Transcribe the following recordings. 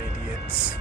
idiots.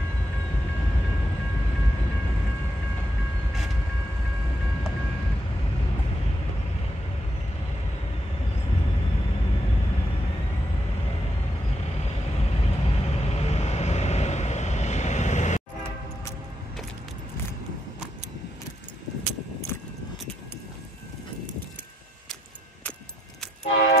Bye.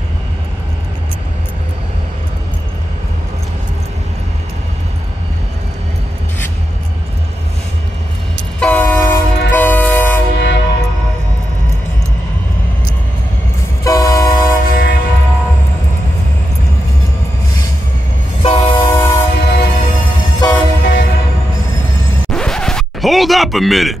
Minute.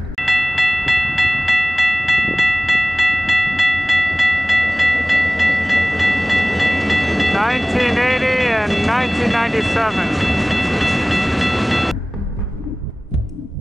Nineteen eighty and nineteen ninety-seven.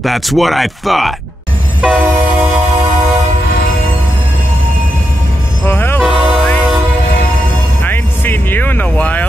That's what I thought. Well, hello. I ain't seen you in a while.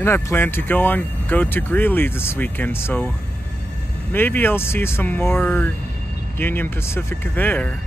And I plan to go on go to Greeley this weekend, so maybe I'll see some more Union Pacific there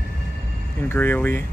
in Greeley.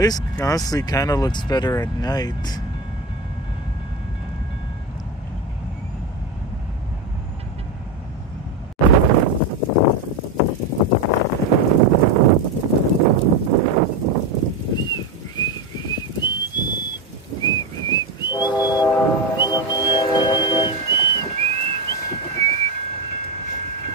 Place honestly kind of looks better at night.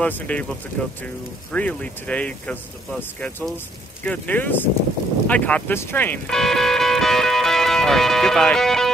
Wasn't able to go to Greeley today because of the bus schedules. Good news, I caught this train. Alright, goodbye.